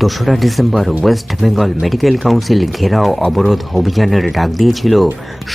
দোসরা December West Bengal medical council ঘেরাও অবরোধ অভিযানের ডাক দিয়েছিল।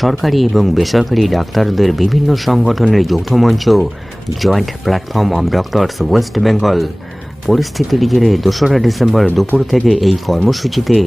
সরকারি এবং বেসরকারি ডাক্তারদের বিভিন্ন সংগঠনের যৌথ মঞ্চ, joint platform of doctors West Bengal. পরিস্থিতির জেরে দোসরা ডিসেম্বর দুপুর থেকে এই কর্মসূচিতে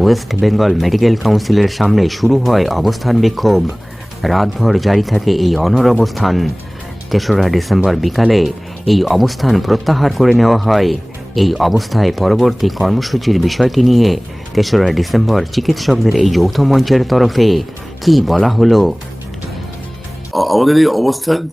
ওয়েস্ট বেঙ্গল মেডিকেল কাউন্সিলের সামনে শুরু হয় অবস্থান বিক্ষোভ। রাতভর জারি থাকে এই অনর অবস্থান। তেসরা ডিসেম্বর বিকালে এই অবস্থান প্রত্যাহার করে নেওয়া হয়। এই অবস্থায় পরবর্তী কর্মসূচির বিষয়টি নিয়ে তেসরা ডিসেম্বর চিকিৎসকদের এই যৌথ মঞ্চের তরফে কি বলা হলো? আমাদের এই অবস্থান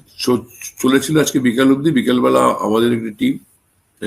চলেছিল আজকে বিকাল অবধি। বিকালবেলা আমাদের একটি টিম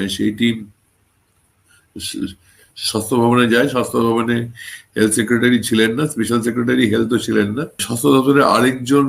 সেই টিম স্বাস্থ্য ভবনে যায়। স্বাস্থ্য ভবনে হেলথ সেক্রেটারি ছিলেন না, স্পেশাল সেক্রেটারি হেলথও ছিলেন না। স্বাস্থ্য দপ্তরের আরেকজন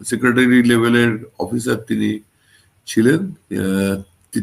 সেক্রেটারি লেভেলের অফিসার তিনি ছিলেন।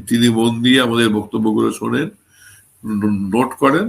তিনি মন দিয়ে আমাদের বক্তব্যগুলো শোনেন নোট করেন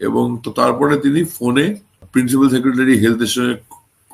এবং তো, তারপরে তিনি ফোনে প্রিন্সিপাল সেক্রেটারি হেলথের সঙ্গে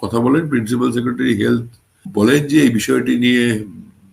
কথা বলেন। প্রিন্সিপাল সেক্রেটারি হেলথ বলেন যে, এই বিষয়টি নিয়ে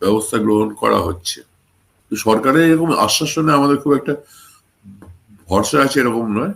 ব্যবস্থা গ্রহণ করা হচ্ছে। তো সরকারের এরকম আশ্বাস আশ্বাসনে আমাদের খুব একটা ভরসা আছে এরকম নয়।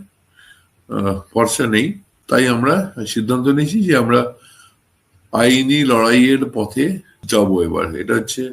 ভরসা নেই। তাই আমরা সিদ্ধান্ত নিয়েছি যে আমরা আইনি লড়াইয়ের পথে যাব এবার। এটা হচ্ছে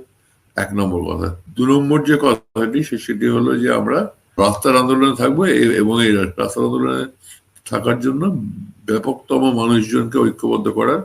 এক নম্বর কথা। দু নম্বর যে কথাটি সেটি হলো যে আমরা রাস্তার আন্দোলনে থাকব এবং এই রাস্তার আন্দোলনে থাকার জন্য ব্যাপকতম মানুষজনকে ঐক্যবদ্ধ করার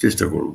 চেষ্টা করব।